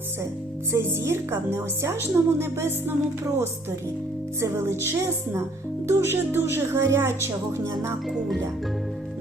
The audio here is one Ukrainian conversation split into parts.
Це зірка в неосяжному небесному просторі. Це величезна, дуже-дуже гаряча вогняна куля.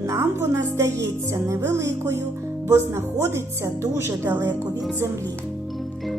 Нам вона здається невеликою, бо знаходиться дуже далеко від землі.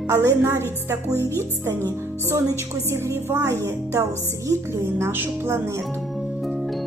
Але навіть з такої відстані сонечко зігріває та освітлює нашу планету.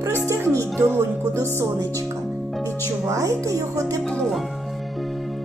Простягніть долоньку до сонечка, відчуваєте його тепло.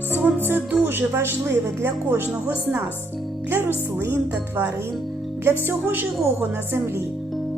Сонце дуже важливе для кожного з нас, для рослин та тварин, для всього живого на землі.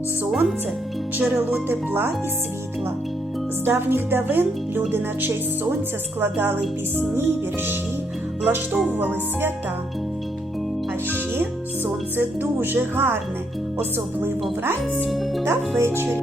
Сонце джерело тепла і світла. З давніх давен люди на честь сонця складали пісні, вірші, влаштовували свята. А ще сонце дуже гарне, особливо вранці та ввечері.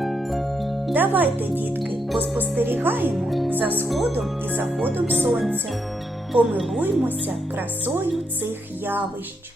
Давайте, дітки, поспостерігаємо за сходом і заходом сонця. Помилуймося красою цих явищ.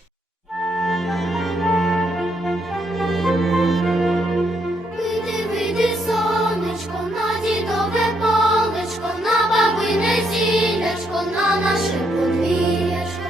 Вийди, вийди, сонечко, на дідове полечко, на бабине зілячко, на наше подвір'ячко.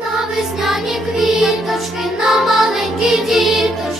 На весняні квіточки, на маленькі діточки,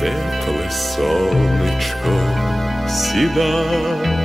Тепле сонечко сідай,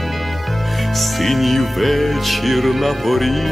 синій вечір на порі,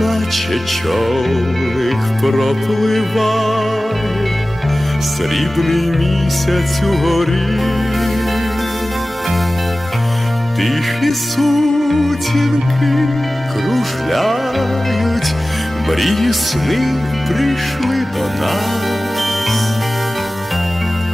наче човник пропливає, срібний місяць угорі, тихі сутінки кружляють, мрії сни прийшли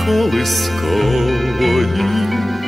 колискової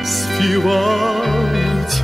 співають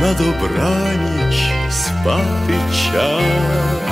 на добраніч спати час.